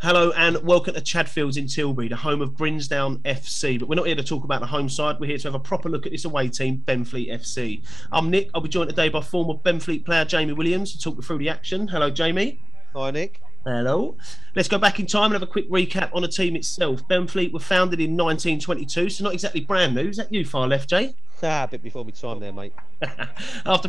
Hello and welcome to Chadfields in Tilbury, the home of Brimsdown FC. But we're not here to talk about the home side. We're here to have a proper look at this away team, Benfleet FC. I'm Nick. I'll be joined today by former Benfleet player Jamie Williams to talk you through the action. Hello, Jamie. Hi, Nick. Hello. Let's go back in time and have a quick recap on the team itself. Benfleet were founded in 1922, so not exactly brand new. Is that you far left, Jay? Ah, a bit before my time there, mate. After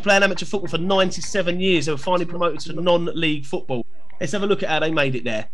playing amateur football for 97 years, they were finally promoted to non-league football. Let's have a look at how they made it there.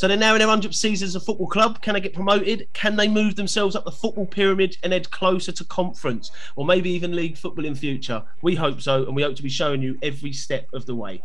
So they're now in their 100th season as a football club. Can they get promoted? Can they move themselves up the football pyramid and head closer to conference or maybe even league football in future? We hope so, and we hope to be showing you every step of the way.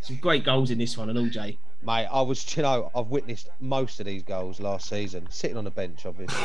Some great goals in this one and all, Jay. Mate, I was, you know, I've witnessed most of these goals last season, sitting on the bench, obviously.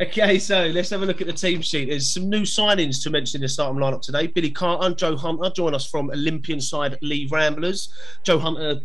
Okay, so let's have a look at the team sheet. There's some new signings to mention in the starting lineup today. Billy Carter, Joe Hunter join us from Olympian side Leigh Ramblers. Joe Hunter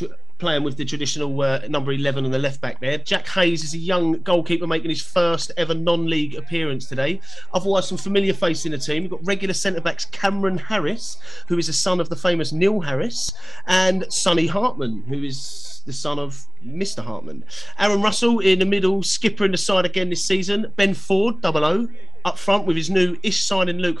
playing with the traditional uh, number 11 on the left back there. Jack Hayes is a young goalkeeper making his first ever non league appearance today. Otherwise, some familiar face in the team. We've got regular centre backs Cameron Harris, who is the son of the famous Neil Harris, and Sonny Hartman, who is the son of Mr. Hartman. Aaron Russell in the middle, skipper in the side again this season. Ben Ford, double O, up front with his new ish signing Luke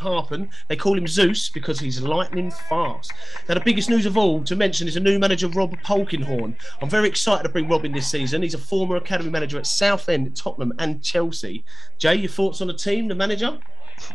Harpen. They call him Zeus because he's lightning fast. Now, the biggest news of all to mention is a new manager, Rob Polkinghorn. I'm very excited to bring Rob in this season. He's a former academy manager at Southend, Tottenham, and Chelsea. Jay, your thoughts on the team, the manager?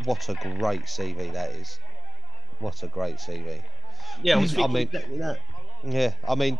What a great CV that is. What a great CV. Yeah, I, I mean, that. Yeah, I mean,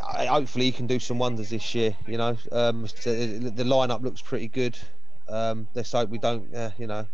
hopefully he can do some wonders this year. You know, um, the, the lineup looks pretty good. Um, let's hope we don't, uh, you know,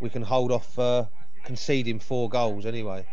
we can hold off uh, conceding four goals anyway,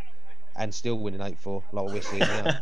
and still winning eight four like we're seeing now.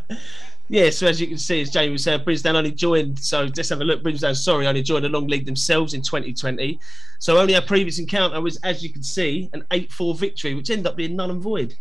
Yeah, so as you can see, as Jamie was saying, Brimsdown only joined. So let's have a look. Brimsdown, sorry, only joined the long league themselves in 2020. So only our previous encounter was, as you can see, an 8-4 victory, which ended up being null and void.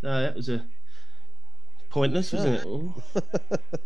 So that was a pointless, wasn't it?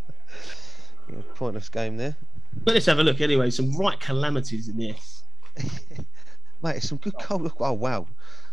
Yeah, Pointless game there, But let's have a look anyway. Some right calamities in this. mate. It's some good goal. Oh wow,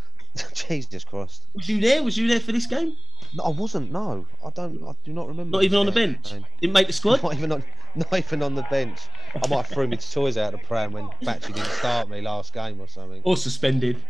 Jesus Christ! Was you there? Was you there for this game? No, I wasn't. No, I don't. I do not remember. Not even on the bench. Didn't make the squad. Not even on, not even on the bench. I might have threw my toys out of the pram when Batchy didn't start me last game or something. Or suspended.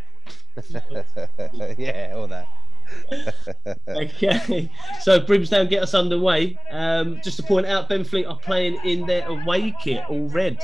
yeah, all that. Okay, so Brimsdown get us underway. Um, just to point out, Benfleet are playing in their away kit, all red.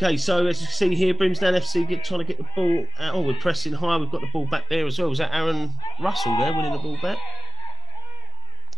Okay, so as you see here, Brimsdown FC get trying to get the ball. Out. Oh, we're pressing high. We've got the ball back there as well. Was that Aaron Russell there winning the ball back?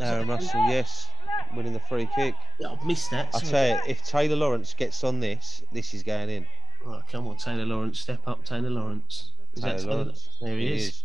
Aaron Russell, yes, winning the free kick. Yeah, I've missed that. I tell you, if Taylor Lawrence gets on this, this is going in. Right, come on, Taylor Lawrence, step up, Taylor Lawrence. Is Taylor that Lawrence, There he, is.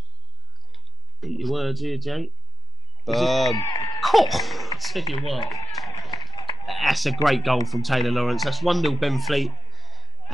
Eat your words here, Jake. Is it- Cool. Tell you what. That's a great goal from Taylor Lawrence. That's 1 0 Benfleet.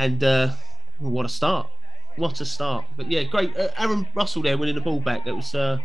And uh, what a start. What a start. But yeah, great. Uh, Aaron Russell there winning the ball back. That was. Uh,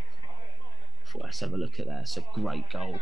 let's have a look at that. It's a great goal.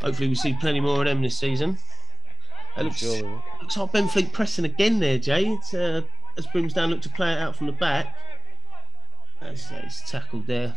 Hopefully, we see plenty more of them this season. It looks, sure looks like Benfleet pressing again there, Jay. It's, uh, as Brimsdown look to play it out from the back. That's, that's tackled there.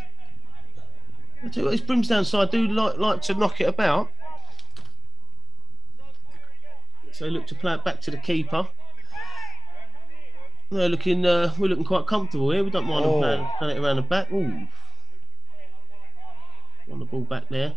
I tell you what, Brimsdown side do like like to knock it about. So look to play it back to the keeper. They're looking, uh, we're looking quite comfortable here. We don't mind them Oh. playing, playing it around the back. Ooh, on the ball back there.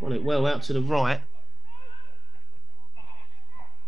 Want it well out to the right.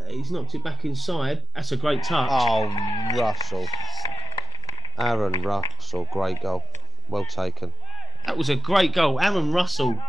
Uh, He's knocked it back inside. That's a great touch. Oh, Russell. Aaron Russell, great goal. Well taken. That was a great goal. Aaron Russell,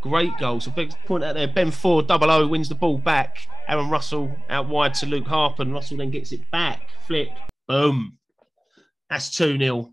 great goal. So big point out there. Ben Ford, double O, wins the ball back. Aaron Russell out wide to Luke Harpen. Russell then gets it back. Flip. Boom. That's 2 0.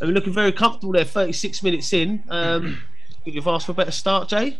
We're looking very comfortable there, 36 minutes in. Um, think you've asked for a better start, Jay?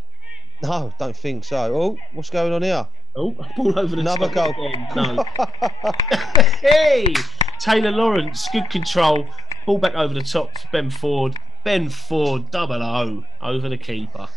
No, don't think so. Oh, what's going on here? Oh, ball over the Another top goal. again. No. hey, Taylor Lawrence, good control. Ball back over the top to Ben Ford. Ben Ford, double O over the keeper.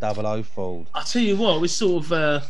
double O fold. I tell you what, we're sort of uh,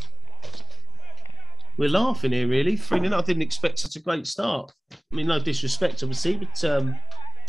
we're laughing here, really. Three 0 I didn't expect such a great start. I mean, no disrespect, obviously, but um,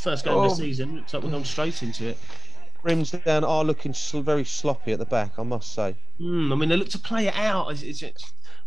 first game of Oh. the season looks like we're going straight into it. Brimsdown are looking sl- very sloppy at the back, I must say. Hmm, I mean, they look to play it out. Is, is it,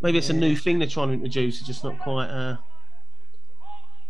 maybe it's a new thing they're trying to introduce. It's just not quite uh,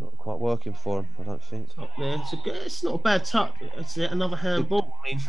Not quite working for them, I don't think. up there. It's, a, good- it's not a bad tuck. It's another handball. I mean,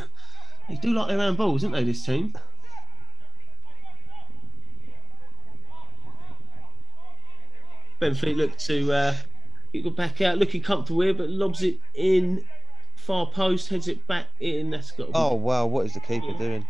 they do like their handballs, don't they? This team. Benfleet looked to uh, get it back out, looking comfortable here, but lobs it in far post, heads it back in. That's got. Be, Oh wow, what is the keeper doing?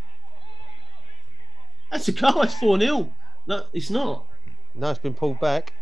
that's a goal. It's four 0 No, it's not. No, it's been pulled back.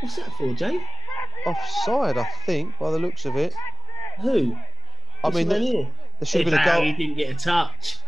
What's that for, Jay? Offside, I think, by the looks of it. Who? I What's mean, going there, there should have been a goal. He didn't get a touch.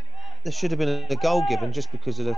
There should have been a goal given just because of the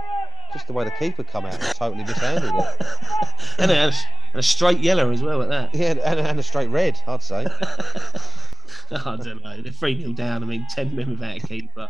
just the way the keeper come out. and Totally mishandled it. and, a, and a straight yellow as well at that. Yeah, and, and a straight red, I'd say. I don't know. They're 3 0 down. I mean, 10 men without a keeper.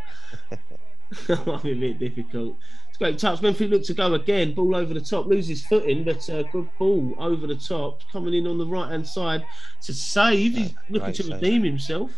That might be a bit difficult. It's great touch. Memphis look to go again. Ball over the top. Loses footing, but uh, good ball over the top. Coming in on the right hand side to save. He's looking to save. redeem himself.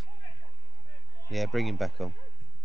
Yeah, bring him back on.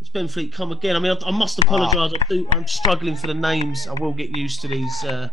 It's Benfleet come again. I mean, I, I must apologise. Do. I'm struggling for the names. I will get used to these uh,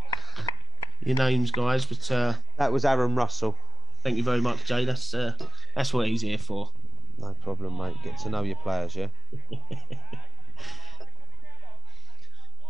your names, guys. But uh, That was Aaron Russell. thank you very much, Jay. That's uh, that's what he's here for. No problem, mate. Get to know your players, yeah.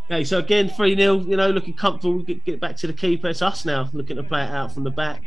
Okay, so again, 3 0, you know, looking comfortable. We get, get back to the keeper. It's us now, looking to play it out from the back.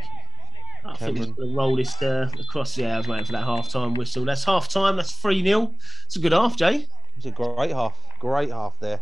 I think he's Cameron. going to roll this uh, across. Yeah, I was waiting for that half time whistle. That's half time. That's 3 0. It's a good half, Jay. It's a great half, great half there.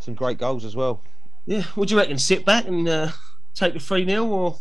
Some great goals as well. Yeah, what do you reckon? Sit back and uh, take the 3 0 or.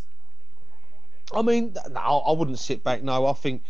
I mean, no, I wouldn't sit back. No, I think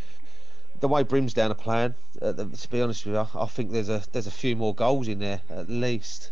the way Brimsdown are playing, uh, to be honest with you, I think there's a there's a few more goals in there at least.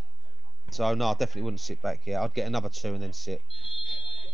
So no, I definitely wouldn't sit back here. I'd get another two and then sit.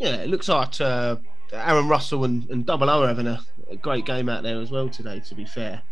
Yeah, it looks like uh, Aaron Russell and, and Double O are having a, a great game out there as well today, to be fair.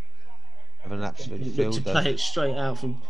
Have an absolute field. to there. play it straight out from.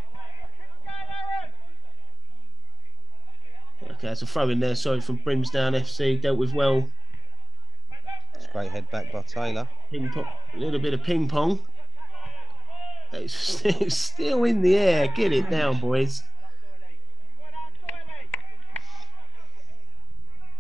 Okay, it's a throw in there, sorry, from Brimsdown FC. Dealt with well. It's a great head back by Taylor. Ping pong, a little bit of ping pong. It's still, still in the air. Get it down, boys.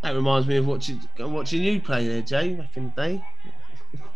That reminds me of watching watching you play there, Jay, back in the day.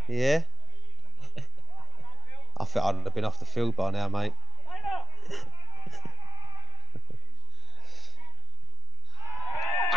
Yeah. I think I'd have been off the field by now, mate.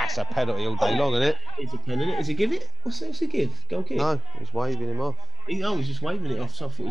That's a penalty all day long, isn't it? Is a pen in it? Is he give it? What's that? What's he give? Go kick. No, he's waving him off. He, oh, he's just waving it off. So I thought it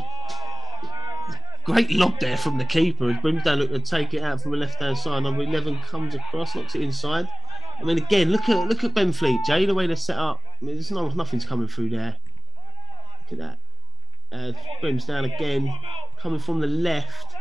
was great lob there from the keeper. As Brimsdown looked to take it out from the left hand side. Number eleven comes across, knocks it inside. I mean, again, look at look at Benfleet, Jay. The way they're set up. I mean, there's no nothing's coming through there. Look at that. Uh, Brimsdown again, coming from the left,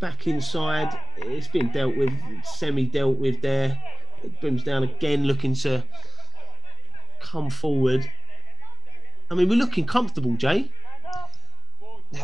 back inside. It's been dealt with, semi dealt with there. Brimsdown again, looking to come forward. I mean, we're looking comfortable, Jay.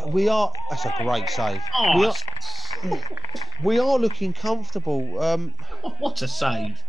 We are. That's a great save. Oh, we, are, we are looking comfortable, um, what a save!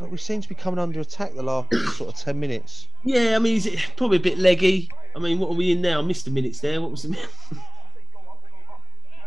but we seem to be coming under attack the last sort of ten minutes. Yeah, I mean, is it probably a bit leggy? I mean, what are we in now? Missed the minutes there. What was the?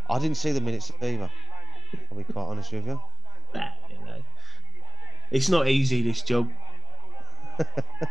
I didn't see the minutes either. I'll be quite honest with you. Nah, you know. It's not easy this job.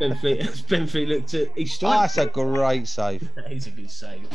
Benfleet, Ben looked at. He Ah, strikes. that's a great save. He's a good save.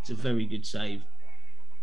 It's a very good save.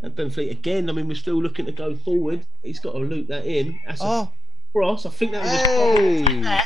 And Benfleet again. I mean, we're still looking to go forward. He's got to loop that in. That's a Oh, cross. I think that was. hey! A,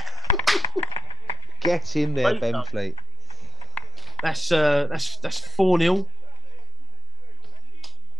Get in there, Great Ben stuff. Fleet. that's uh, that's that's four 0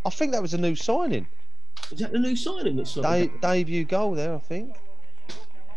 I think that was a new signing. Is that the new signing that's? De- debut goal there, I think.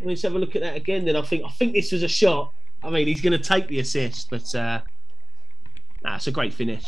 Let's have a look at that again. Then I think I think this was a shot. I mean, he's going to take the assist, but uh, nah, it's a great finish.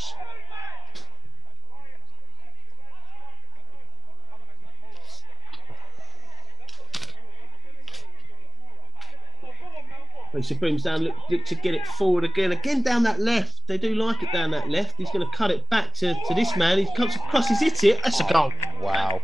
So Brimsdown, look, look, to get it forward again. Again down that left. They do like it down that left. He's going to cut it back to, to this man. He comes across, he's hit it. That's a goal. Wow.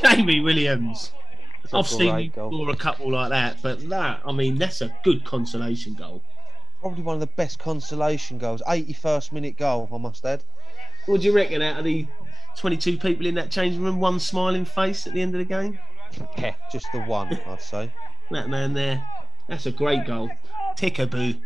Jamie Williams. I've seen great score a couple like that, but that, I mean, that's a good consolation goal. Probably one of the best consolation goals. 81st minute goal, I must add. What do you reckon out of the 22 people in that changing room, one smiling face at the end of the game? Yeah, just the one, I'd say. That man there. That's a great goal. Tickaboo.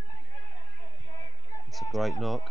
It's a great knock.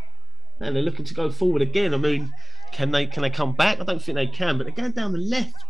And they're looking to go forward again. I mean, can they can they come back? I don't think they can, but they're going down the left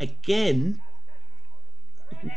again.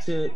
To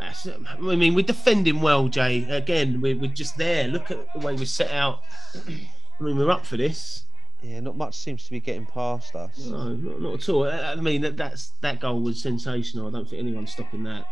that's, I mean, we're defending well, Jay. Again, we're, we're just there. Look at the way we're set out. I mean, we're up for this. Yeah, not much seems to be getting past us. No, not, not at all. I I mean, that, that's that goal was sensational. I don't think anyone's stopping that.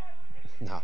No,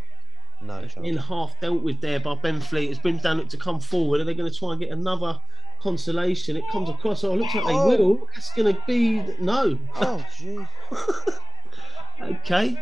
no in chance. half dealt with there by Benfleet. It's been down to come forward. Are they going to try and get another consolation? It comes across. Oh, it looks like they Oh. will. It's going to be no. Oh, gee. okay.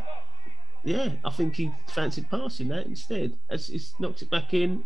Yeah, I think he fancied passing that instead. As it's knocked it back in.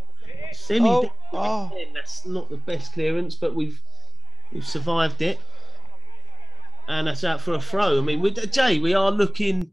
Semi. Oh, oh. That's not the best clearance, but we've we've survived it. And that's out for a throw. I mean, with Jay, we are looking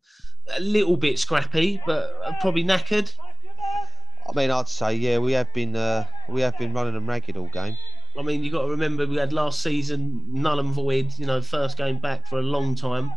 a little bit scrappy, but uh, probably knackered. I mean, I'd say, yeah, we have been uh, we have been running them ragged all game. I mean, you got to remember we had last season null and void. You know, first game back for a long time.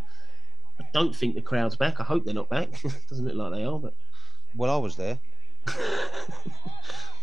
I don't think the crowd's back. I hope they're not back. Doesn't look like they are, but Well, I was there.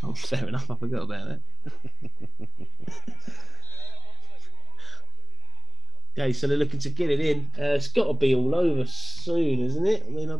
oh, fair enough. I forgot about that. okay, so they're looking to get it in. Uh, it's got to be all over soon, isn't it? I mean, i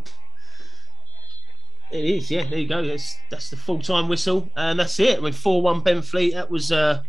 it is. Yeah, there you go. That's that's the full time whistle, and that's it. I mean, four one Benfleet. That was. Uh,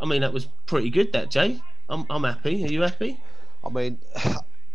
I mean, that was pretty good. That Jay. I'm I'm happy. Are you happy? I mean,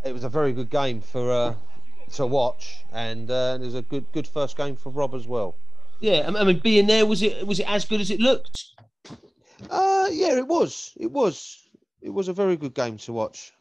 it was a very good game for uh, to watch, and uh, it was a good good first game for Rob as well. Yeah. I mean, being there was it was it as good as it looked? Uh, yeah, it was. It was. It was a very good game to watch.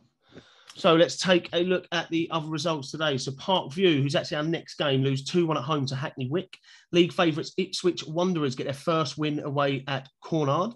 So let's take a look at the other results today. So Park View, who's actually our next game, lose 2 1 at home to Hackney Wick. League favourites Ipswich Wanderers get their first win away at Cornard.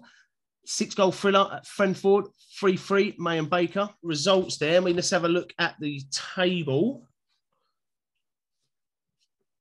Six goal thriller at Frenford, 3 3, May and Baker. Results there. I mean, let's have a look at the table.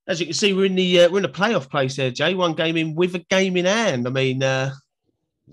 As you can see, we're in the uh, we're in the playoff place there, Jay. One game in with a game in hand. I mean, uh,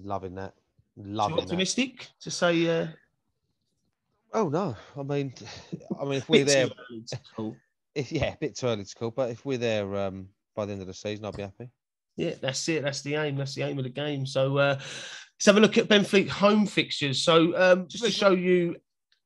Loving that. Loving that. optimistic to say. Uh, Oh no, I mean, I mean, if we're there, early to call. if, yeah, a bit too early to call, but if we're there um, by the end of the season, I'll be happy. Yeah, that's it. That's the aim. That's the aim of the game. So uh, let's have a look at Benfleet home fixtures. So um, just to show you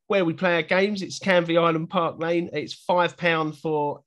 where we play our games, it's Canvey Island Park Lane. It's five pound for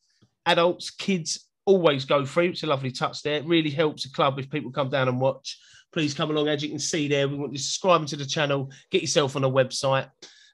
adults. Kids always go free. It's a lovely touch there. It really helps the club if people come down and watch. Please come along. As you can see there, we want you to subscribe to the channel. Get yourself on a website.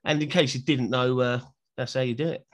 And in case you didn't know, uh, that's how you do it.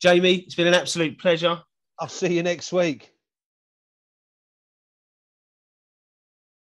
Jamie, it's been an absolute pleasure. I'll see you next week.